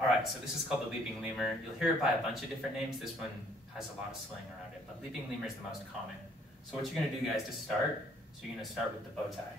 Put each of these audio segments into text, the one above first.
All right, so this is called the leaping lemur. You'll hear it by a bunch of different names. This one has a lot of slang around it, but leaping lemur is the most common. So what you're gonna do guys to start, so you're gonna start with the bow tie.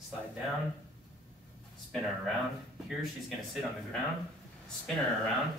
Slide down, spin her around. Here she's gonna sit on the ground, spin her around.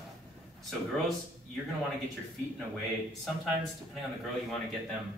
So girls, you're gonna wanna get your feet in a way, sometimes depending on the girl, you wanna get them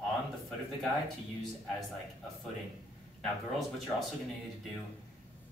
on the foot of the guy to use as like a footing. Now girls, what you're also gonna need to do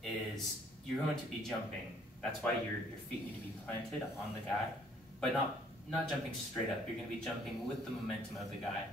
is you're going to be jumping. That's why your, your feet need to be planted on the guy, but not, not jumping straight up. You're gonna be jumping with the momentum of the guy.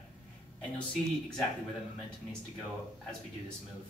And you'll see exactly where the momentum needs to go as we do this move.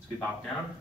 So we bop down.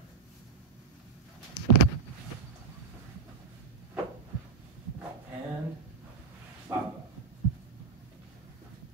And bop.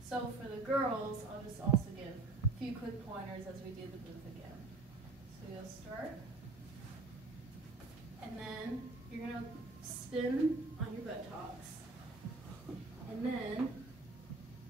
So for the girls, I'll just also give a few quick pointers as we do the move again. So you'll start, spin on your buttocks. And then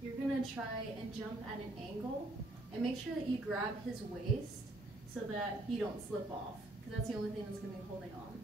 you're gonna try and jump at an angle and make sure that you grab his waist so that you don't slip off because that's the only thing that's gonna be holding on.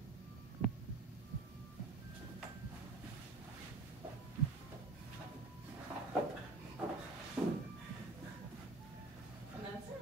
And that's it.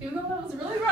Even though that was really rough.